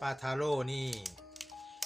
ปลาทาโร่นี่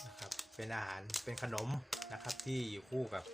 นะครับเป็นอาหารเป็นขนมนะครับที่อยู่คู่กับ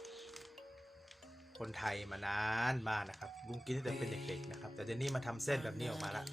คนไทยมานานมากนะครับลุงกินตั้งแต่เป็นเด็กๆนะครับ แต่เดี๋ยวนี้มาทำเส้นแบบนี้ออกมาละ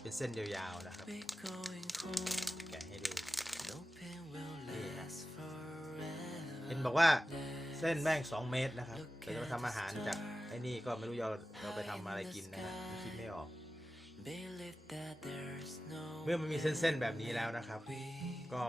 เป็นเส้นยาวๆนะครับ แกะให้ดูนี่ฮะเห็นบอกว่าเส้นแม่งสองเมตรนะครับแต่จะมาทำอาหารจากไอ้นี่ก็ไม่รู้จะเอาเราไปทำอะไรกินนะครับคิดไม่ออก เมื่อมันมีเส้นๆแบบนี้แล้วนะครับ ก็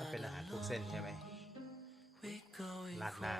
มันเป็นอาหารพวกเส้นใช่ไหมราดหน้า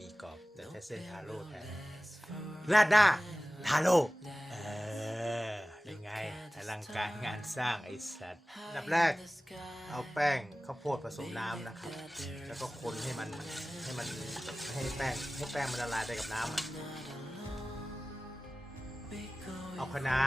มีกรอบ แต่ใช้เส้นทาโร่แทนราดหน้าทาโร่เออยังไงอลังการงานสร้างไอ้สัตว์อันดับแรก เอาแป้งข้าวโพดผสมน้ำนะครับ แล้วก็คนให้มันให้มันให้แป้งให้แป้งมันละลายไปกับน้ำอะ เอาคะน้า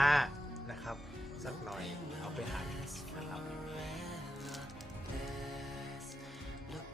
นะครับ สักหน่อยเอาไปหั่นนะครับ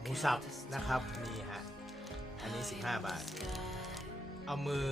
หมูสับนะครับนี่ฮะอันนี้ 15 บาท เอามือ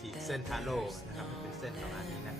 ถีบเส้นทาโร่นะครับเป็นเส้นประมาณนี้นะ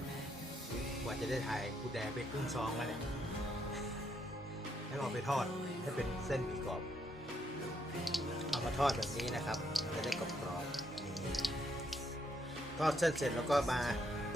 กว่าจะได้ถ่ายกูแดงไปครึ่งซองแล้วเนี่ยแล้วเอาไปทอดให้เป็นเส้นหมีกรอบเอามาทอดแบบนี้นะครับจะได้กรอบๆนี่ทอดเส้นเสร็จแล้วก็มา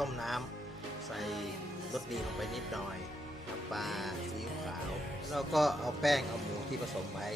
ต้มน้ำใส่รสดีลงไปนิดหน่อยน้ำปลาซีอิ๊วขาว แล้วก็เอาแป้งเอาหมูที่ผสมไว้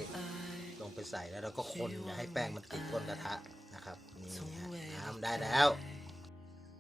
ลงไปใส่แล้วเราก็คนอย่าให้แป้งมันติดก้นกระทะนะครับนี่ฮะน้ำได้แล้ว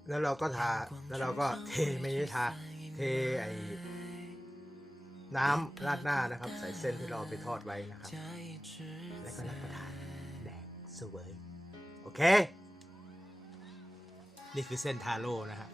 แล้วเราก็ทาแล้วเราก็เทไม่ใช่ทาเทไอ้น้ำราดหน้านะครับ ใส่เส้นที่เราไปทอดไว้นะครับ แล้วก็รับประทานแดงสวย โอเค นี่คือเส้นทาโร่นะฮะ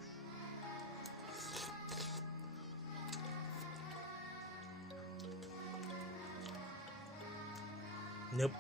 นึบ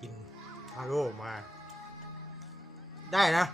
กินทาโร่มา ได้นะ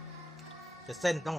แต่เส้นต้อง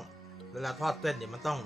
เวลาทอดเส้นเนี่ยมันต้อง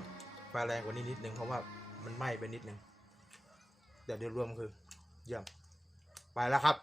ไฟแรงกว่านี้นิดนึงเพราะว่ามันไหม้ไปนิดนึง เดี๋ยวโดยรวมคือเยี่ยมไปแล้วครับ